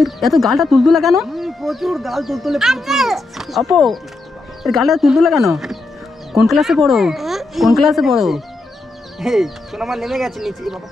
এর এত গালটা তুলতুলা কেন? প্রচুর গাল তুলতুলে অপো এর গালটা তুলতুলা কেন? কোন ক্লাসে পড়ো? কোন ক্লাসে পড়ো? এই নেমে গেছে নিচে বাবা।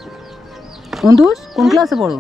অন্তুষ কোন ক্লাসে পড়ো?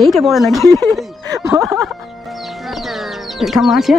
এইটা। পড়ে নাকি? ঠাম্মা আছে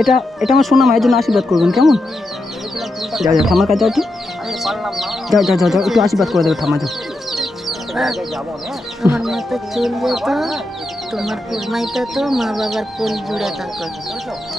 এটা এটা আমার সোনা মায়ের জন্য আশীর্বাদ করবেন কেমন? যাও যাও ঠাম্মার কাছে যাও একটু। যাও যাও যাও যাও একটু আশীর্বাদ করে দেবে ঠাম্মা যাও। যাব না তোমার মতো চুল যেত তোমার কুরমাইতে তো মা বাবার কোল জুড়ে থাকো।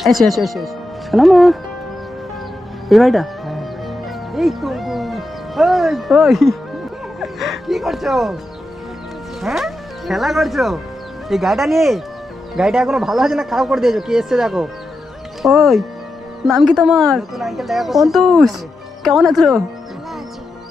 এসে এসে এসে এসে। শোনো মা। এই বাড়িটা এই তো ওই। কি করছ? হ্যাঁ? খেলা করছ? এই গাড়িটা নিয়ে? গাড়িটা এখনও ভালো আছে না খারাপ করে দিয়েছ? কি এসছে দেখো। ওই নাম কি তোমার? অন্তুষ। কেমন আছো?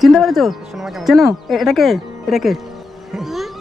চিনতে পেরেছ? চেনো? এটাকে এটাকে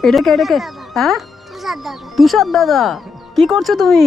এটাকে এটাকে হ্যাঁ? তুষার দাদা। কি করছ তুমি?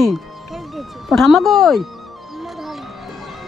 ও ঠাম্মা কই?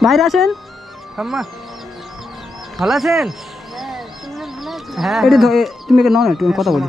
বাইরে আসেন। আম্মা ভালো আছেন? হ্যাঁ এটা তুমি একে নাও না আমি কথা বলি।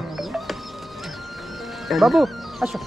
বাবু আসো।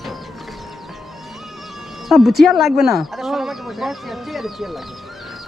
না চেয়ার লাগবে না?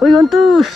ওই অন্তুষ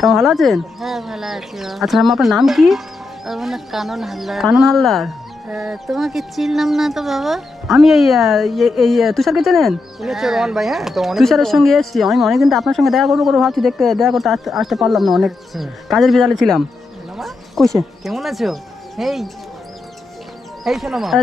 কেমন ভালো আছেন? হ্যাঁ ভালো আছি আচ্ছা আপনার নাম কি? কানন হালদার। হ্যাঁ, তোমাকে চিনলাম না তো বাবা? আমি এই এই- তুষারকে চেনেন? ভাই হ্যাঁ তুষারের সঙ্গে এসেছি। আমি অনেকদিন তো আপনার সঙ্গে দেখা করব করে ভাবছি দেখতে দেখা করতে আসতে আসতে পারলাম না অনেক। কাজের ভেজালে ছিলাম। কইছে? কেমন আছো? এই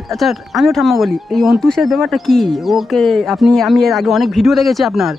আচ্ছা আমিও ঠাম্মা বলি এই অন্তুষের ব্যাপারটা কি? ওকে আপনি আমি এর আগে অনেক ভিডিও দেখেছি আপনার।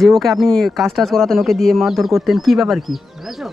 যে ওকে আপনি কাজ টাজ করাতেন ওকে দিয়ে মারধর করতেন কি ব্যাপার কি? ভালো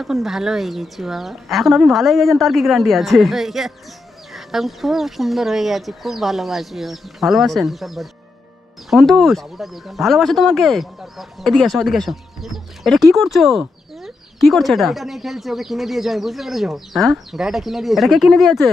এখন ভালো হয়ে গেছি বাবা। এখন আপনি ভালো হয়ে গেছেন তার কি গ্যারান্টি আছে? আমি খুব সুন্দর হয়ে গেছি খুব ভালোবাসি ভালোবাসেন? অন্তুষ ভালোবাসে তোমাকে? এদিকে আসো এদিকে আসো এটা কি করছ? কি করছ এটা? এটা নিয়ে খেলছে ওকে কিনে দিয়েছ আমি বুঝতে পেরেছ? হ্যাঁ? গাড়িটা কিনে দিয়েছ। এটা কে কিনে দিয়েছে?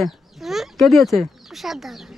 কে দিয়েছে?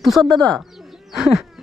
তুষার দাদা। এস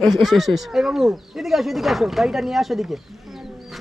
এস এস এস এই বাবু এদিকে আসো এদিকে আসো গাড়িটা নিয়ে আসো এদিকে।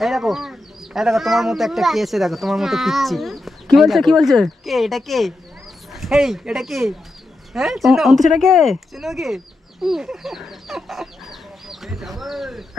এই দেখো এই দেখো তোমার মতো একটা কে এসে দেখো তোমার মতো পিচ্ছি। কি বলছে কি বলছে? কে এটা কে? এই এটা কে? হ্যাঁ ও- সেটা কে? চিনো কে?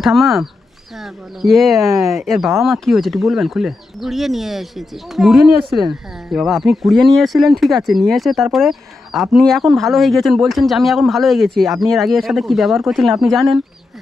ঠাম্মা হ্যাঁ বলো। ইয়ে এর বাবা মা কি হয়েছে একটু বলবেন খুলে। গুড়িয়ে নিয়ে এসেছি। নিয়ে এসেছিলেন? হ্যাঁ। এ বাবা আপনি কুড়িয়ে নিয়ে এসেছিলেন ঠিক আছে নিয়ে এসে তারপরে আপনি এখন ভালো হয়ে গেছেন বলছেন যে আমি এখন ভালো হয়ে গেছি। আপনি এর আগে এর সাথে কি ব্যবহার করছিলেন আপনি জানেন?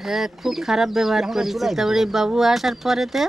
হ্যাঁ খুব খারাপ ব্যবহার করেছি। তারপরে বাবু আসার পরেতে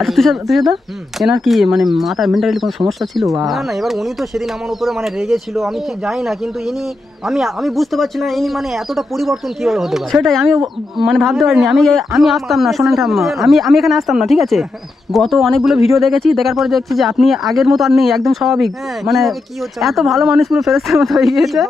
আচ্ছা তুষার তুষার দা এনার কি মানে মাথার মেন্টালি কোনো সমস্যা ছিল? বা না না এবার উনি তো সেদিন আমার উপরে মানে রেগে ছিল আমি ঠিক জানি না কিন্তু ইনি আমি আমি বুঝতে পারছি না ইনি মানে এতটা পরিবর্তন কীভাবে হতে পারে। সেটাই আমি মানে ভাবতে পারিনি। আমি আমি আসতাম না শোনেন ঠাম্মা আমি আমি এখানে আসতাম না ঠিক আছে? গত অনেকগুলো ভিডিও দেখেছি দেখার পরে দেখছি যে আপনি আগের মতো আর নেই একদম স্বাভাবিক। হ্যাঁ, মানে এত ভালো মানুষ পুরো ফেরস্তের মতো হয়ে গিয়েছে।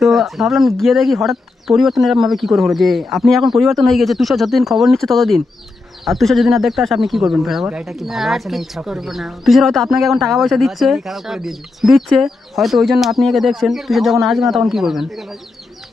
তো ভাবলাম গিয়ে দেখি হঠাৎ পরিবর্তন এরকম ভাবে কি করে হলো? যে আপনি এখন পরিবর্তন হয়ে গেছে তুষার যতদিন খবর নিচ্ছে ততদিন। আর তুষার যদি না দেখতে আসে আপনি কি করবেন ফের আবার তুষার হয়তো আপনাকে এখন টাকা পয়সা দিচ্ছে খারাপ করে দিয়েছি দিচ্ছে হয়তো ওই জন্য আপনি একে দেখছেন তুষার যখন আসবে না তখন কি করবেন?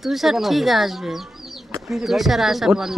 তুষার ঠিক আসবে।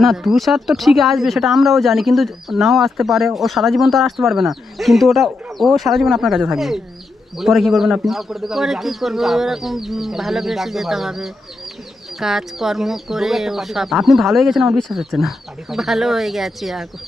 না তুষার তো ঠিক আসবে সেটা আমরাও জানি কিন্তু নাও আসতে পারে ও সারা জীবন তো আর আসতে পারবে না। কিন্তু ওটা ও সারা জীবন আপনার কাছে থাকবে। পরে কি করবেন আপনি? পরে কি করব? ওরকম ভালোবেসে যেতে হবে। কাজ কর্ম করে ও সব আপনি ভালো হয়ে গেছেন আমার বিশ্বাস হচ্ছে না। ভালো হয়ে গেছে এখন।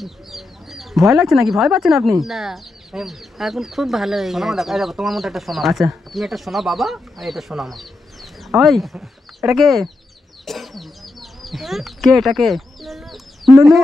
ভয় লাগছে নাকি? ভয় পাচ্ছেন আপনি? না এখন খুব ভালো হয়ে গেছে। তোমার মতো একটা শোনা। আচ্ছা। তুমি একটা শোনা বাবা আর এটা শোনা মা ওই এটা কে? কে এটা কে? নুনু।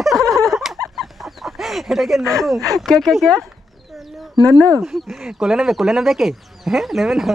এটাকে ননু? কে কে কে? নুনু। কোলে নেবে কোলে নেবে কে? হ্যাঁ নেবে না।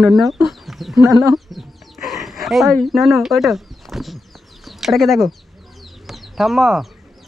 নুনু নুনু। ওই নুনু ওইটা। এটাকে দেখো। ঠাম্মা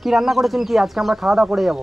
কি রান্না করেছেন কি? আজকে আমরা খাওয়া দাওয়া করে যাব।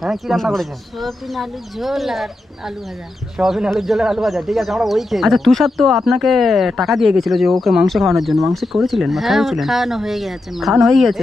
হ্যাঁ কি রান্না করেছেন? সোয়াবিন আলু ঝোল আর আলু ভাজা। সয়াবিন আলুর জলের আলু ভাজা। ঠিক আছে আমরা ওই খেয়ে আচ্ছা তুষার তো আপনাকে টাকা দিয়ে গেছিল যে ওকে মাংস খাওয়ানোর জন্য। মাংস করেছিলেন বা হ্যাঁ ওর খাওয়ানো হয়ে গেছে খাওয়ানো হয়ে গেছে।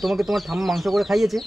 তোমাকে তোমার ঠাম্মা মাংস করে খাইয়েছে।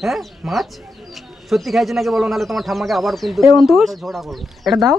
হ্যাঁ মাছ? সত্যি খাইছে নাকি বলো? নাহলে তোমার ঠাম্মাকে আবার কিন্তু এটা দাও।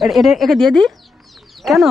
এটা- এটা একে দিয়ে দিই কেন?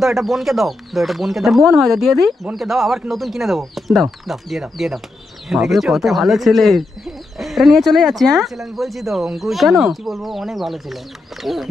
দাও এটা বোনকে দাও দাও এটা বোনকে দাও। বোন হয়তো দিয়ে দিই। বোনকে দাও আবার নতুন কিনে দেবো। দাও। দাও দিয়ে দাও দিয়ে দাও। কত ভালো ছেলে। এটা নিয়ে চলে যাচ্ছি হ্যাঁ? আমি বলছি তো কেন? কি বলব অনেক ভালো ছেলে।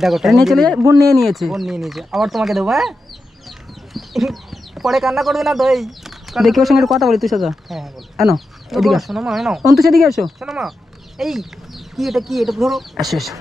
দেখো এটা নিয়ে চলে বোন নিয়ে নিয়েছে। ফোন নিয়ে নিয়েছে। আবার তোমাকে দেবো হ্যাঁ? পরে কান্না করবে না এই দেখি ওর সঙ্গে একটু কথা বলি তুই সাথা হ্যাঁ হ্যাঁ। এনো এদিকে শোনো মা নাও। অন্তু সেদিকে এসো। শোনো মা এই কি এটা কি এটা? ধরো। এসো এসো।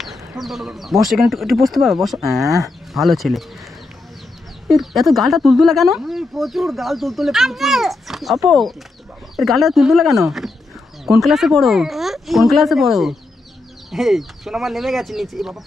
বস এখানে একটু একটু বসতে পারো বস। হ্যাঁ ভালো ছেলে। এত গালটা তুলতুলা কেন? প্রচুর গাল তুলতুলে অপো এর গালটা তুলতুলা কেন? কোন ক্লাসে পড়ো? কোন ক্লাসে পড়ো? এই শোনো মা নেমে গেছে নিচে। এই বাবা।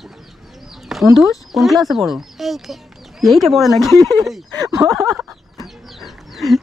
কোন ক্লাসে পড়ো? এইটে। পড়ে নাকি?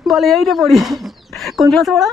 বলে এইটে পড়ি। কোন ক্লাসে পড়ো?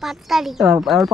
পাতারি আ- আর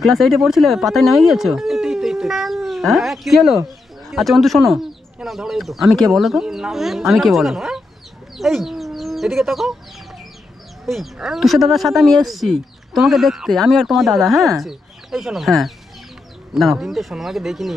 ক্লাস এইটে পড়ছিলে? পাতায় নামে গিয়েছো? তো। হ্যাঁ কি হলো? আচ্ছা অন্তু শোনো। আমি কে বলো তো? আমি কে বলো? হ্যাঁ? এই এদিকে তাকাও। তুষার দাদার সাথে আমি এসছি। তোমাকে দেখতে। আমি আর তোমার দাদা হ্যাঁ? এই শোনো। মা হ্যাঁ। দাঁড়াও। দেখিনি।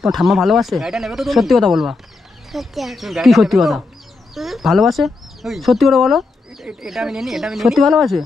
তোমার ঠাম্মা ভালোবাসে? সত্যি কথা বলবা। সত্যি কি সত্যি কথা? ভালোবাসে? সত্যি করে বলো। সত্যি ভালোবাসে?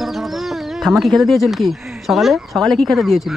ধরো। ঠাম্মা কি খেতে দিয়েছিল কি? সকালে? সকালে কি খেতে দিয়েছিল?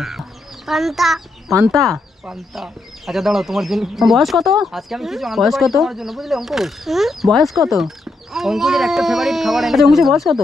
পান্তা। পান্তা? পান্তা। আচ্ছা দাঁড়াও তোমার জন্য বয়স কত? আজকে আমি কিছু বয়স কত? তোমার জন্য বুঝলে অঙ্কুশ? বয়স কত? অঙ্কুশের একটা ফেভারিট খাবার আচ্ছা অংশের বয়স কত?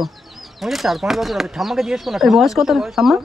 আমি চার পাঁচ বছর হবে ঠাম্মাকে জিজ্ঞেস করো না এর বয়স কত ঠাম্মা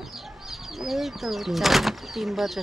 এই তো চার তিন বছর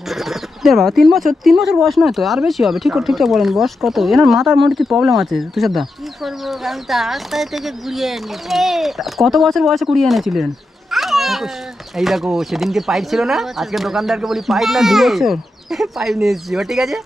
বাবা তিন বছর তিন বছর বয়স নয় তো আর বেশি হবে। ঠিক ঠিকঠাক বলেন বয়স কত? এনার মাথার মধ্যে প্রবলেম আছে তুষার দা? কত বছর বয়সে কুড়িয়ে এনেছিলেন? এই দেখো সেদিনকে পাইপ ছিল না আজকে দোকানদারকে বলি পাইপ না দু দিয়ে। বছর পাইপ নিয়ে এসেছি। ও ঠিক আছে?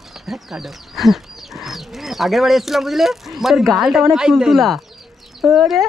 কাটো। আগের বার এসেছিলাম বুঝলে? তোর গালটা অনেক তুলতুলা। ওরে।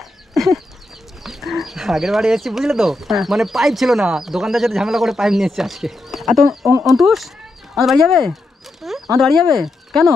আগের বারে এসেছি বুঝলে তো? হ্যাঁ। মানে পাইপ ছিল না। দোকানদার সাথে ঝামেলা করে পাইপ নিয়ে এসেছি আজকে। আর তো অন্তুষ আমাদের বাড়ি যাবে? আমাদের বাড়ি যাবে? কেন?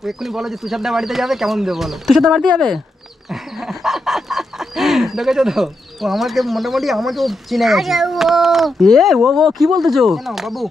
ও এক্ষুনি বলো যে তুষারদা বাড়িতে যাবে কেমন দেবে বলো? তুষার দা বাড়িতে যাবে? দেখেছ তো ও আমাকে মোটামুটি আমাকেও চিনে গেছে। এ ও ও কি বলতেছো? কেন বাবু।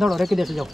ধরো রেখে দিয়ে যাও।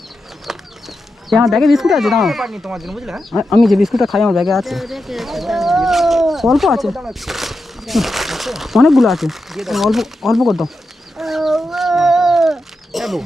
আমার ব্যাগে বিস্কুট আছে দাও পারিনি তোমার জন্য বুঝলে? আ- আমি যে বিস্কুটটা খাই আমার ব্যাগে আছে। অল্প আছে। অনেকগুলো আছে। অল্প অল্প করে দাও।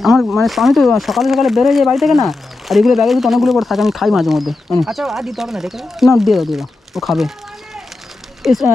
আমার মানে আমি তো সকালে সকালে বেরোয় যাই বাড়ি থেকে না আর এগুলো ব্যাগে অনেকগুলো করে থাকে আমি খাই মাঝে মধ্যে। আচ্ছা না না দিয়ে দাও দিয়ে দাও। ও খাবে।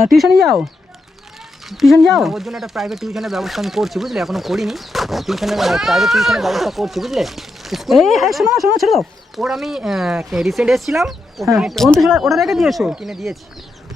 টিউশনে যাও? টিউশন যাও? ওর জন্য একটা প্রাইভেট টিউশনের ব্যবস্থা আমি করছি বুঝলে? এখনও করিনি। টিউশনের প্রাইভেট টিউশনের ব্যবস্থা করছি বুঝলে? এই হ্যাঁ শোনো শোনো ছেড়ে দাও। ওর আমি রিসেন্ট এসেছিলাম হ্যাঁ ওটা রেখে দিয়েছ? কিনে দিয়েছি।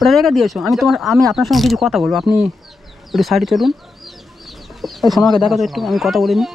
ওটা রেখে দিয়েছ? আমি তোমার আমি আপনার সঙ্গে কিছু কথা বলব। আপনি একটু সাইডে চলুন। ওই সোনাকে দেখো তো একটু আমি কথা বলিনি।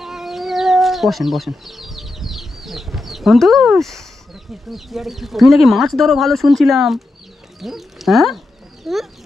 বসেন বসেন। অন্তুষ তুমি নাকি মাছ ধরো ভালো শুনছিলাম। হ্যাঁ?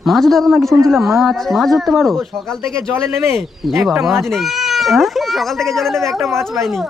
মাছ ধরো নাকি শুনছিলাম মাছ মাছ ধরতে পারো? সকাল থেকে জলে নেমে একটা মাছ নেই। হ্যাঁ? সকাল থেকে জলে নেমে একটা মাছ পাইনি।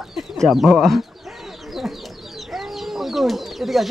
যা বাবা।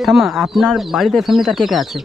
ঠাম্মা আপনার বাড়িতে ফ্যামিলি তার কে কে আছে?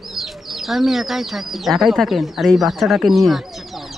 আমি একাই থাকি। একাই থাকেন? আর এই বাচ্চাটাকে নিয়ে।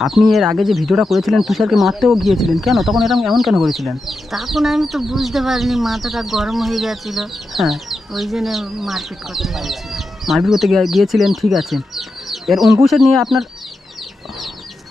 আপনি এর আগে যে ভিডিওটা করেছিলেন তুষারকে মারতেও গিয়েছিলেন। কেন? তখন এরকম এমন কেন করেছিলেন? তখন আমি তো বুঝতে পারিনি মাথাটা গরম হয়ে গেছিল। হ্যাঁ। ওই জন্য মারপিট করতে গেছি মারপিট করতে গিয়েছিলেন ঠিক আছে। এর অঙ্কুশের নিয়ে আপনার,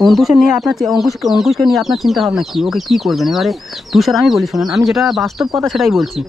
অঙ্কুশের নিয়ে আপনার অঙ্কুশ, অঙ্কুশকে নিয়ে আপনার চিন্তা ভাবনা কি? ওকে কী করবেন? এবারে তুষার, আমি বলি শোনেন, আমি যেটা বাস্তব কথা সেটাই বলছি।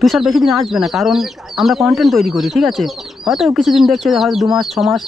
তুষার বেশি দিন আসবে না, কারণ আমরা কন্টেন্ট তৈরি করি, ঠিক আছে? হয়তো কিছুদিন দেখছে হয়তো দু মাস, ছ মাস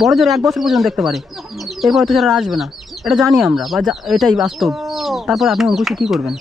বড় জোর এক বছর পর্যন্ত দেখতে পারে। এরপরে তুষার আসবে না। এটা জানি আমরা, বা এটাই বাস্তব। তারপর আপনি অঙ্কুশে কী করবেন?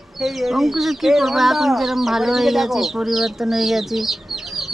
অঙ্কুশে কি করব? এখন যেরকম ভালো হয়ে গেছি, পরিবর্তন হয়ে গেছি,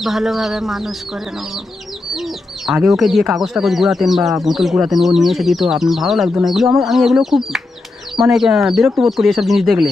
ভালোভাবে মানুষ করে নেব। আগে ওকে দিয়ে কাগজ টাগজ গুঁড়াতেন বা বোতল গুঁড়াতেন ও নিয়ে এসে দিত আপনার ভালো লাগতো না। এগুলো আমার আমি এগুলো খুব মানে বিরক্ত বোধ করি এসব জিনিস দেখলে।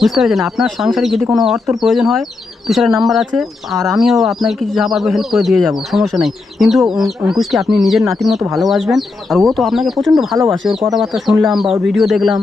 বুঝতে পেরেছেন? আপনার সংসারে যদি কোনো অর্থর প্রয়োজন হয় তুষারের নাম্বার আছে, আর আমিও আপনাকে কিছু যা পারব হেল্প করে দিয়ে যাব, সমস্যা নেই। কিন্তু অঙ্কুশকে আপনি নিজের নাতির মতো ভালোবাসবেন, আর ও তো আপনাকে প্রচণ্ড ভালোবাসে। ওর কথাবার্তা শুনলাম বা ওর ভিডিও দেখলাম।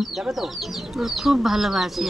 খুব ভালোবাসি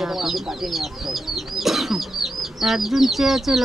একজন চেয়েছিল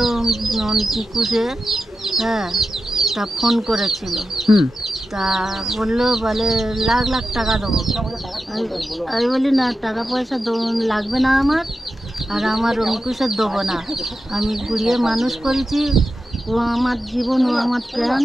কুকুশে হ্যাঁ তা ফোন করেছিল। হুম। তা বলল বলে লাখ লাখ টাকা দেবো। আমি বলি না টাকা পয়সা দো- লাগবে না আমার আর আমার অঙ্কুশের দেবো না। আমি গুড়িয়ে মানুষ করেছি ও আমার জীবন ও আমার প্রাণ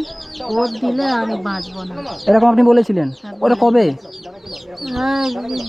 ওর দিলে আমি বাঁচবো না। এরকম আপনি বলেছিলেন? ওটা কবে? হ্যাঁ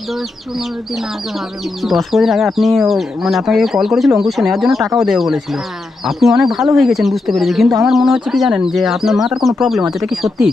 দশ পনেরো দিন আগে হবে মনে হয়। দশ পনেরো দিন আগে আপনি ও- মানে আপনাকে কল করেছিল অঙ্কুশকে নেওয়ার জন্য টাকাও দেবে বলেছিল। হ্যাঁ আপনি অনেক ভালো হয়ে গেছেন বুঝতে পেরেছি। কিন্তু আমার মনে হচ্ছে কি জানেন যে আপনার মাথার কোনো প্রবলেম আছে এটা কি সত্যি?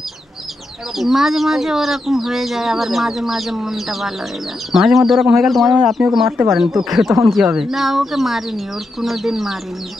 মাঝে মাঝে ওরকম হয়ে যায় আবার মাঝে মাঝে মনটা ভালো হয়ে যায়। মাঝে মধ্যে ওরকম হয়ে গেল তো মাঝে মাঝে আপনি ওকে মারতে পারেন তো কে- তখন কি হবে? না ওকে মারিনি ওর কোনো দিন মারিনি।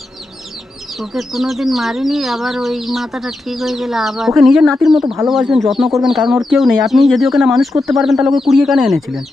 ওকে কোনো দিন মারিনি আবার ওই মাথাটা ঠিক হয়ে গেলে আবার ওকে নিজের নাতির মতো ভালোবাসবেন যত্ন করবেন কারণ ওর কেউ নেই। আপনি যদি ওকে না মানুষ করতে পারবেন তাহলে ওকে কুড়িয়ে কেন এনেছিলেন।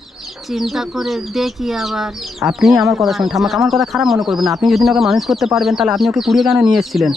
চিন্তা করে দেখি আবার। আপনি আমার কথা শুনুন ঠাম্মা আমার কথা খারাপ মনে করবেন না। আপনি যদি না ওকে মানুষ করতে পারবেন তাহলে আপনি ওকে কুড়িয়ে কেন নিয়ে এসেছিলেন।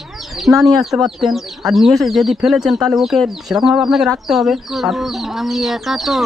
না নিয়ে আসতে পারতেন। আর নিয়ে এসে যদি ফেলেছেন তাহলে ওকে সেরকমভাবে আপনাকে রাখতে হবে। আর আমি একা তো।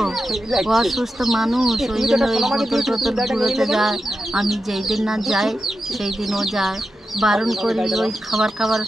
অসুস্থ মানুষ ওই জন্য ওই বোতল টোতল ঘুরোতে যায়। আমি যেই দিন না যাই সেই দিন ও যায়। বারণ করি ওই খাবার খাবার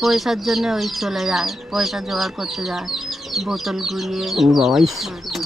পয়সার জন্য ওই চলে যায় পয়সা জোগাড় করতে যায় বোতল ঘুরিয়ে ও বাবা ইস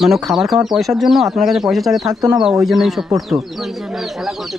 মানে খাবার খাওয়ার পয়সার জন্য আপনার কাছে পয়সা চালে থাকতো না বা ওই জন্য এইসব করতো? ওই জন্য এসব করতো।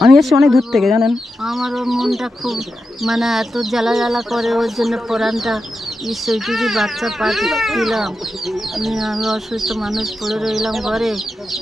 আমি এসছি অনেক দূর থেকে জানেন? আমার ওর মনটা খুব মানে এত জ্বালা জ্বালা করে ওর জন্য পরানটা ঈশ্বরটুকু বাচ্চা পাঠিয়েছিলাম আমি আমি অসুস্থ মানুষ পড়ে রইলাম ঘরে।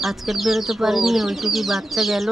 আজকের বেরোতে পারিনি ওইটুকুই বাচ্চা গেল।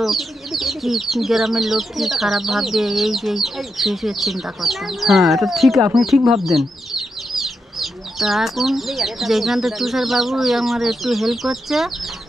কি গ্রামের লোক কি খারাপ ভাববে? এই যে শুয়ে শুয়ে চিন্তা করতাম। হ্যাঁ এটা ঠিক আপনি ঠিক ভাবতেন। তা এখন যেখান থেকে তুষার বাবু আমার একটু হেল্প করছে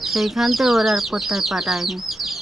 সেইখান থেকে ওর আর কোথায় পাঠায়নি।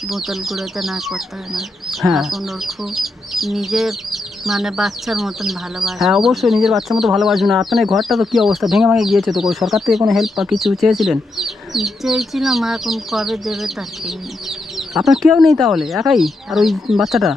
বোতল গুঁড়োতে না করতে হয় না। হ্যাঁ। এখন ওর খুব নিজের মানে বাচ্চার মতন ভালোবাসে। হ্যাঁ অবশ্যই নিজের বাচ্চার মতো ভালোবাসবেন আর আপনার ঘরটা তো কি অবস্থা? ভেঙে ভেঙে গিয়েছে তো কই? সরকার থেকে কোনো হেল্প বা কিছু চেয়েছিলেন? চেয়েছিলাম এখন কবে দেবে ঠিক নেই। আপনার কেউ নেই তাহলে? একাই? আর ওই বাচ্চাটা?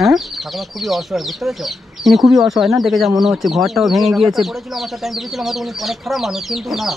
হ্যাঁ? হ্যাঁ খুবই অসহায় বুঝতে পেরেছ? ইনি খুবই অসহায় না? দেখে যা মনে হচ্ছে ঘরটাও ভেঙে গিয়েছে। আমার সাথে আমি ভেবেছিলাম হয়তো উনি অনেক খারাপ মানুষ কিন্তু না।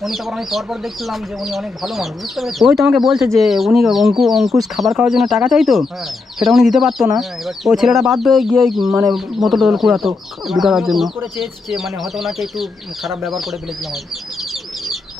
উনি তারপর আমি পরপর দেখছিলাম যে উনি অনেক ভালো মানুষ বুঝতে পেরেছ ওই তো আমাকে বলছে যে উনি অঙ্কু অঙ্কুশ খাবার খাওয়ার জন্য টাকা চাইতো হ্যাঁ। সেটা উনি দিতে পারতো না। হ্যাঁ ওই ছেলেটা বাধ্য হয়ে গিয়ে মানে বোতল টোতল কুড়াতো বিকার জন্য। করে চেয়েছে মানে হয়তো ওনাকে একটু খারাপ ব্যবহার করে ফেলেছিলাম আমি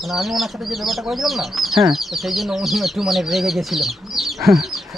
মানে আমি ওনার সাথে যে ব্যাপারটা করেছিলাম না হ্যাঁ। তো সেই জন্য উনি একটু মানে রেগে গেছিল।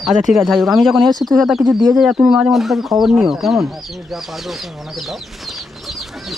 আচ্ছা ঠিক আছে যাই হোক আমি যখন এসেছি তুই সাথে কিছু দিয়ে যাই আর তুমি মাঝে মধ্যে তাকে খবর নিও কেমন? হ্যাঁ তুমি যা পারবে ওনাকে দাও।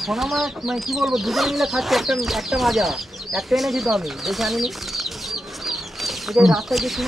সোনা মাছ মানে কি বলব দুজন মিলে খাচ্ছে একটা একটা মাজা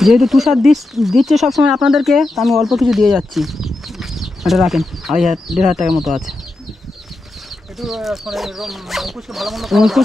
যেহেতু তুষার দিচ্ছে সবসময় আপনাদেরকে, তা আমি অল্প কিছু দিয়ে যাচ্ছি। এটা রাখেন, আড়াই হাজার দেড় হাজার টাকার মতো আছে একটু আহ, মানে এরকম অঙ্কুশকে ভালো মন্দ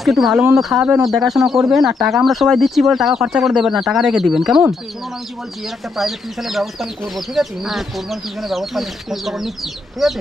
একটু ভালো মন্দ খাওয়াবেন ওর দেখাশোনা করবেন আর টাকা আমরা সবাই দিচ্ছি বলে টাকা খরচা করে দেবেন না টাকা রেখে দিবেন কেমন? আমি কি বলছি এর একটা প্রাইভেট টিউশনের ব্যবস্থা আমি করব ঠিক আছে? করব টিউশনের ব্যবস্থা আমি খবর নিচ্ছি ঠিক আছে?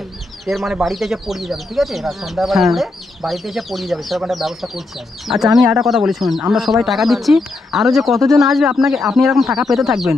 এর মানে বাড়িতে পড়িয়ে যাবে ঠিক আছে? সন্ধ্যাবেলা হ্যাঁ। বাড়িতে এসে পড়িয়ে যাবে সেরকম একটা ব্যবস্থা করছি আমি। আচ্ছা আমি একটা কথা বলি শুনুন আমরা সবাই টাকা দিচ্ছি আরও যে কতজন আসবে আপনাকে আপনি এরকম টাকা পেতে থাকবেন।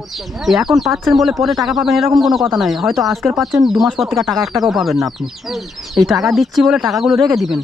এই এখন পাচ্ছেন বলে পরে টাকা পাবেন এরকম কোনো কথা নয় হয়তো আজকের পাচ্ছেন দু মাস পর থেকে টাকা এক টাকাও পাবেন না আপনি। এই টাকা দিচ্ছি বলে টাকাগুলো রেখে দিবেন।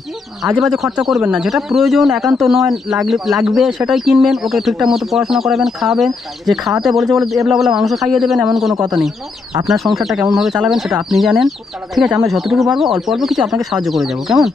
আজে বাজে খরচা করবেন না। যেটা প্রয়োজন একান্ত নয় লাগলে লাগবে সেটাই কিনবেন ওকে ঠিকঠাক মতো পড়াশোনা করাবেন খাওয়াবেন। যে খাওয়াতে বলেছে বলে এবলা বলে মাংস খাইয়ে দেবেন এমন কোনো কথা নেই। আপনার সংসারটা কেমনভাবে চালাবেন সেটা আপনি জানেন। ঠিক আছে আমরা যতটুকু পারব অল্প অল্প কিছু আপনাকে সাহায্য করে যাব। কেমন?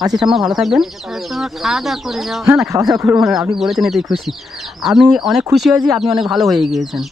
আছি ঠাম্মা ভালো থাকবেন? না না খাওয়া দাওয়া করব না। আপনি বলেছেন এতেই খুশি। আমি অনেক খুশি হয়েছি আপনি অনেক ভালো হয়ে গিয়েছেন।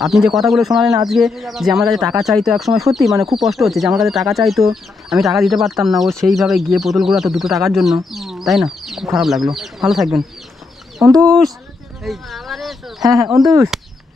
আপনি যে কথাগুলো শোনালেন আজকে যে আমার কাছে টাকা চাইতো একসময় সত্যি মানে খুব কষ্ট হচ্ছে যে আমার কাছে টাকা চাইতো আমি টাকা দিতে পারতাম না ও সেইভাবে গিয়ে বোতলগুলো তো দুটো টাকার জন্য। তাই না? খুব খারাপ লাগল। ভালো থাকবেন। অন্তুষ! হ্যাঁ হ্যাঁ অন্তুষ!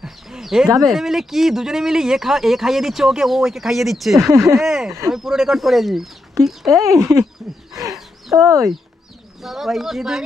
যাবে? মিলে কি? দুজনে মিলে এ খা এ খাইয়ে দিচ্ছে ওকে ও একে খাইয়ে দিচ্ছে। হ্যাঁ আমি পুরো রেকর্ড করেছি কি? এই! ওই!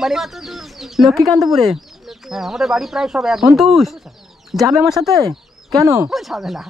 মানে লক্ষ্মীকান্তপুরে? হ্যাঁ আমাদের বাড়ি প্রায় সব এক অন্তুষ! যাবে আমার সাথে? কেন? না।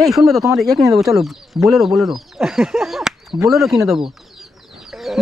এই শুনবে তো তোমার এ কিনে দেবো চলো বোলেরো বোলেরো। বোলেরো কিনে দেবো।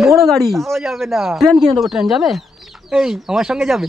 বড় গাড়ি। যাবে না। ট্রেন কিনে দেবো ট্রেন যাবে? এই আমার সঙ্গে যাবে।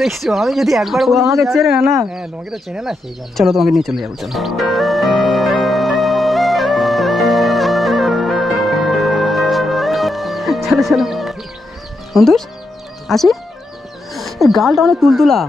দেখছ আমি যদি একবার ও আমাকে চেনে না। হ্যাঁ তোমাকে তো চেনে না সেই জন্য। চলো তোমাকে নিয়ে চলে যাব চলো। চলো চলো। সন্তোষ আসি? এই গালটা অনেক তুলতুলা।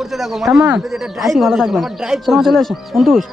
করতে দেখো মানে ভালো থাকবেন। আমার চলে এসো। সন্তোষ।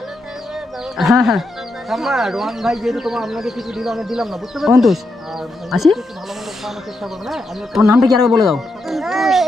হ্যাঁ হ্যাঁ। ঠাম্মা রোহান ভাই যেহেতু তোমার আপনাকে কিছু দিল আমি দিলাম না বুঝতে পারছ? সন্তোষ। আর আসি? একটু ভালো মন্দ খাওয়ানোর চেষ্টা করব না আমি তোমার নামটা কি বলে দাও?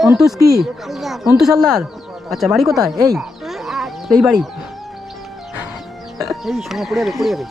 অন্তুষ কি? অন্তুষ আল্লার আচ্ছা বাড়ি কোথায়? এই। এই বাড়ি। এই সময় পড়ে যাবে পড়ে যাবে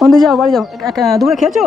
বন্ধু যাও বাড়ি যাও। দুপুরে খেয়েছো?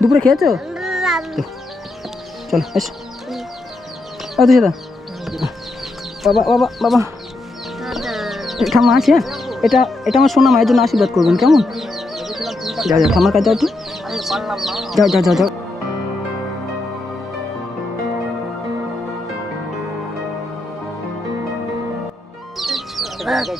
দুপুরে খেয়েছো? চলো এসো। দাদা বাবা বাবা বাবা। ঠাম্মা আছে হ্যাঁ? এটা এটা আমার সোনা মায়ের জন্য আশীর্বাদ করবেন কেমন? যাও যাও ঠাম্মার কাছে একটু যাও যাও যাও যাও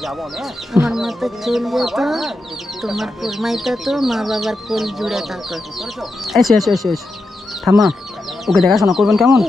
যাব আমি হ্যাঁ? আমার মাথা চুল যেত তোমার কুরমাইতে তো মা বাবার কোল জুড়ে থাকো। এসো এসো এসো এসো। ঠাম্মা ওকে দেখাশোনা করবেন কেমন?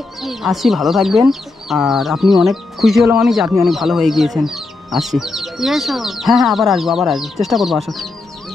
আসি ভালো থাকবেন। আর আপনি অনেক খুশি হলাম আমি যে আপনি অনেক ভালো হয়ে গিয়েছেন। আসি। হ্যাঁ হ্যাঁ আবার আসব আবার আসব। চেষ্টা করব আসার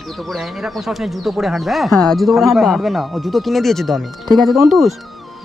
জুতো পরে হ্যাঁ, এরকম সবসময় জুতো পরে হাঁটবে হ্যাঁ? হ্যাঁ জুতো পরে হাঁটবে না। ও জুতো কিনে দিয়েছি তো আমি। ঠিক আছে অন্তুষ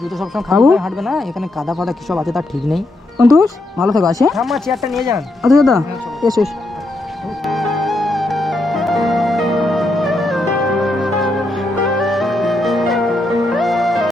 জুতো সবসময় খাব হাঁটবে না এখানে কাদা ফাদা কি সব আছে তার ঠিক নেই। অন্তুষ ভালো থাকো আছে হ্যাঁ? চেয়ারটা নিয়ে যান। আচ্ছা দাদা এসো এসো।